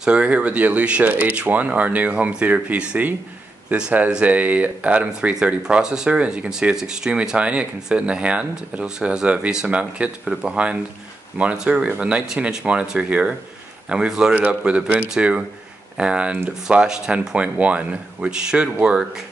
So we're here with the Aleutia H1, our new home theater PC. This has a Atom 330 processor. As you can see, it's extremely tiny. It can fit in the hand. It also has a VESA mount kit to put it behind the monitor. We have a 19-inch monitor here, and we've loaded up with Ubuntu and Flash 10.1, which should work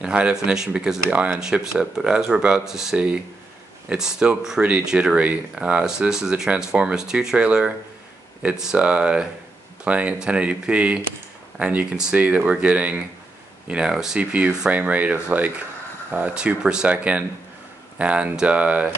in high definition because of the Ion chipset. But as we're about to see, it's still pretty jittery. Uh, so this is the Transformers 2 trailer. It's uh, playing at 1080p and you can see that we're getting you know CPU frame rate of like uh, 2 per second and uh,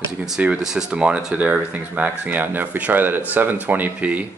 as you can see with the system monitor there everything's maxing out. Now if we try that at 720p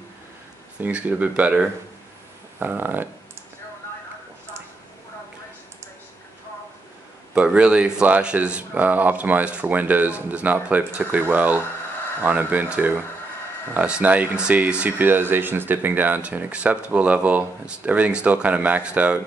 things get a bit better. Uh, but really Flash is uh, optimized for Windows and does not play particularly well on Ubuntu. Uh, so now you can see CPU utilization is dipping down to an acceptable level. It's, everything's still kind of maxed out.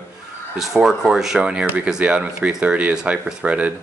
There's four cores shown here because the Atom 330 is hyper-threaded,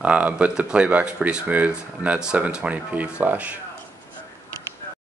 uh, but the playback's pretty smooth, and that's 720p flash.